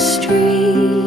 street.